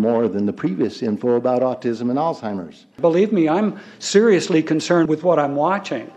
more than the previous info about autism and Alzheimer's. Believe me, I'm seriously concerned with what I'm watching.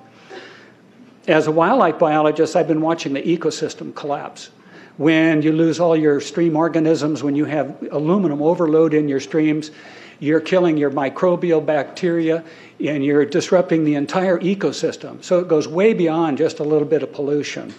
As a wildlife biologist, I've been watching the ecosystem collapse. When you lose all your stream organisms, when you have aluminum overload in your streams, you're killing your microbial bacteria and you're disrupting the entire ecosystem. So it goes way beyond just a little bit of pollution.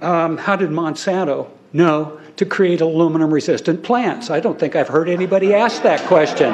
Um, how did Monsanto know to create aluminum resistant plants? I don't think I've heard anybody ask that question.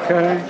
Okay.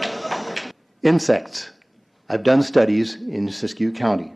Insects. I've done studies in Siskiyou County.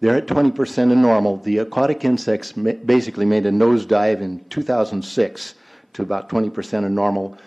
They're at 20% of normal. The aquatic insects basically made a nosedive in 2006 to about 20% of normal.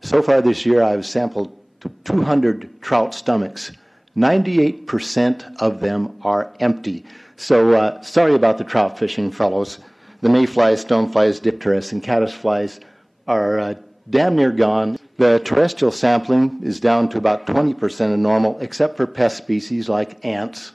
So far this year, I've sampled 200 trout stomachs. 98% of them are empty. So uh, sorry about the trout fishing, fellows. The mayflies, stoneflies, dipterus, and caddisflies are uh, damn near gone. The terrestrial sampling is down to about 20% of normal, except for pest species like ants.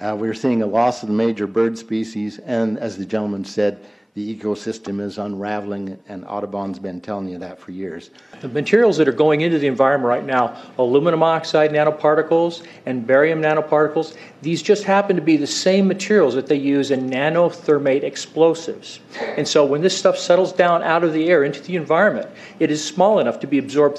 Uh, we're seeing a loss of the major bird species, and as the gentleman said, the ecosystem is unraveling, and Audubon's been telling you that for years. The materials that are going into the environment right now, aluminum oxide nanoparticles and barium nanoparticles, these just happen to be the same materials that they use in nanothermite explosives. And so when this stuff settles down out of the air into the environment, it is small enough to be absorbed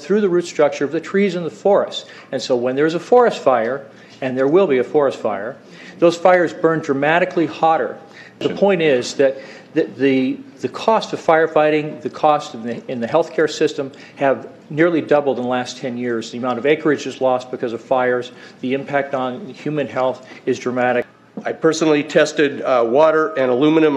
through the root structure of the trees in the forest. And so when there's a forest fire, and there will be a forest fire, those fires burn dramatically hotter. The point is that the, the, the cost of firefighting, the cost in the, in the healthcare system have nearly doubled in the last 10 years. The amount of acreage is lost because of fires. The impact on human health is dramatic. I personally tested uh, water and aluminum,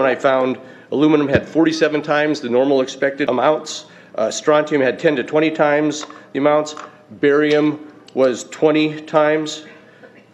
and I found aluminum had 47 times the normal expected amounts. Uh, strontium had 10 to 20 times the amounts. Barium was 20 times.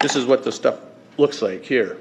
This is what the stuff looks like here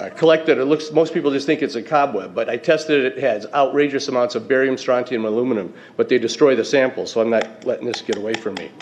I collected, it looks, most people just think it's a cobweb, but I tested it, it has outrageous amounts of barium, strontium, and aluminum, but they destroy the sample, so I'm not letting this get away from me.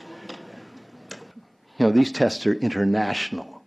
You know, these tests are international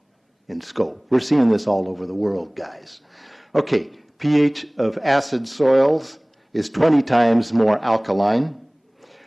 in scope. We're seeing this all over the world, guys. Okay, pH of acid soils is 20 times more alkaline.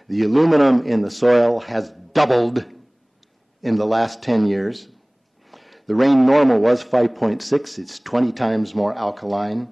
The aluminum in the soil has doubled in the last 10 years. The rain normal was 5.6, it's 20 times more alkaline.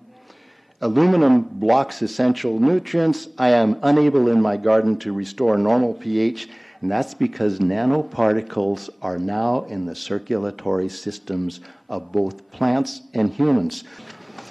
Aluminum blocks essential nutrients. I am unable in my garden to restore normal pH, and that's because nanoparticles are now in the circulatory systems of both plants and humans.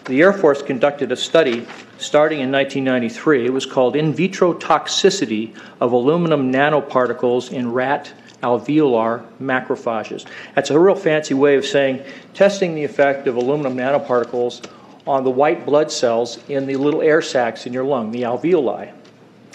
The Air Force conducted a study starting in 1993. It was called In Vitro Toxicity of Aluminum Nanoparticles in Rat alveolar macrophages. That's a real fancy way of saying testing the effect of aluminum nanoparticles on the white blood cells in the little air sacs in your lung, the alveoli.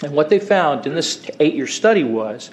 And what they found in this eight year study was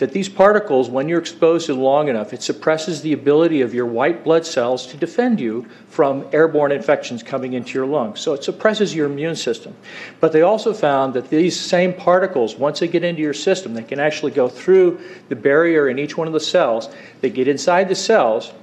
that these particles, when you're exposed to long enough, it suppresses the ability of your white blood cells to defend you from airborne infections coming into your lungs. So it suppresses your immune system. But they also found that these same particles, once they get into your system, they can actually go through the barrier in each one of the cells. They get inside the cells,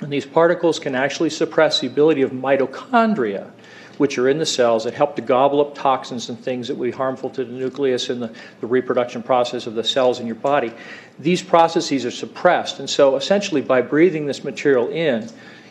and these particles can actually suppress the ability of mitochondria which are in the cells that help to gobble up toxins and things that would be harmful to the nucleus and the, the reproduction process of the cells in your body. These processes are suppressed, and so essentially by breathing this material in,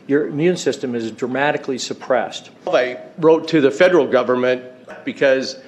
your immune system is dramatically suppressed. I wrote to the federal government because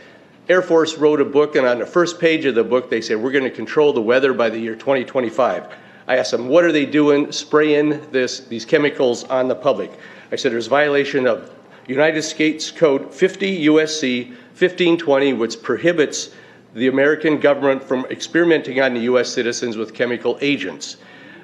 Air Force wrote a book, and on the first page of the book, they said, We're going to control the weather by the year 2025. I asked them, What are they doing spraying this, these chemicals on the public? I said, There's violation of United States Code 50 USC 1520, which prohibits the American government from experimenting on the U.S. citizens with chemical agents.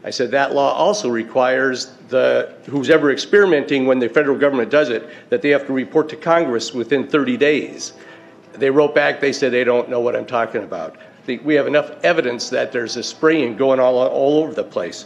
I said that law also requires the who's ever experimenting when the federal government does it that they have to report to Congress within 30 days. They wrote back. They said they don't know what I'm talking about. We have enough evidence that there's a spraying going all all over the place.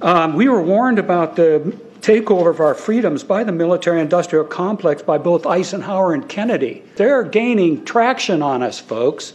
Um, we were warned about the takeover of our freedoms by the military industrial complex by both Eisenhower and Kennedy. They're gaining traction on us, folks.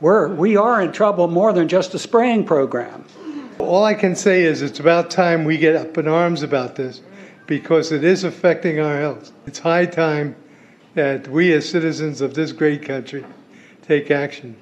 We're, we are in trouble more than just a spraying program. All I can say is it's about time we get up in arms about this because it is affecting our health. It's high time that we as citizens of this great country take action.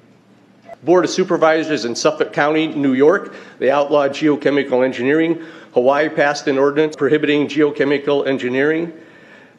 Board of Supervisors in Suffolk County, New York, they outlawed geochemical engineering. Hawaii passed an ordinance prohibiting geochemical engineering.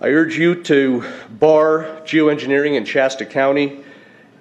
I urge you to bar geoengineering in Shasta County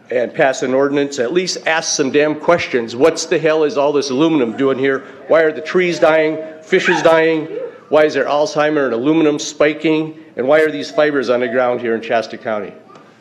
and pass an ordinance, at least ask some damn questions. What's the hell is all this aluminum doing here? Why are the trees dying, fishes dying? Why is there Alzheimer and aluminum spiking? And why are these fibers on the ground here in Shasta County?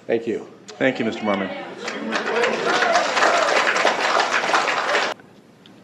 Thank you. Thank you, Mr. Mormon.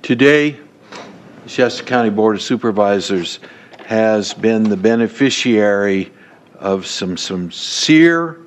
Today, the Shasta County Board of Supervisors has been the beneficiary of some sincere,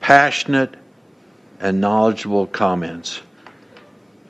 passionate, and knowledgeable comments.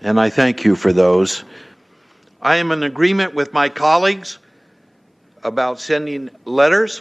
And I thank you for those. I am in agreement with my colleagues about sending letters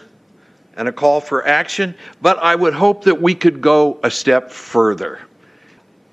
and a call for action, but I would hope that we could go a step further.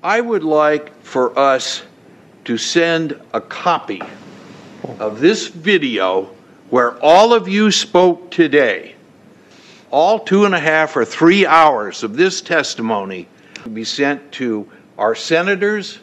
I would like for us to send a copy of this video where all of you spoke today, all two and a half or three hours of this testimony, to be sent to our senators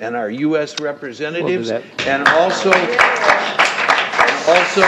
and our U.S. representatives, and also, and also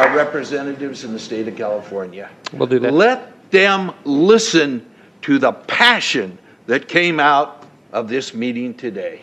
our representatives in the state of California. We'll do that. Let them listen to the passion that came out of this meeting today.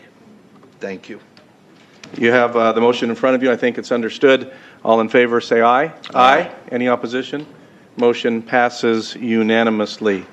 Thank you. You have uh, the motion in front of you. I think it's understood. All in favor, say aye. Aye. Any opposition? Motion passes unanimously.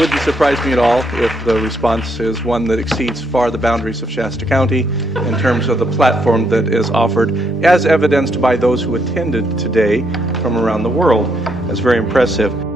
Wouldn't surprise me at all if the response is one that exceeds far the boundaries of Shasta County in terms of the platform that is offered, as evidenced by those who attended today from around the world. That's very impressive.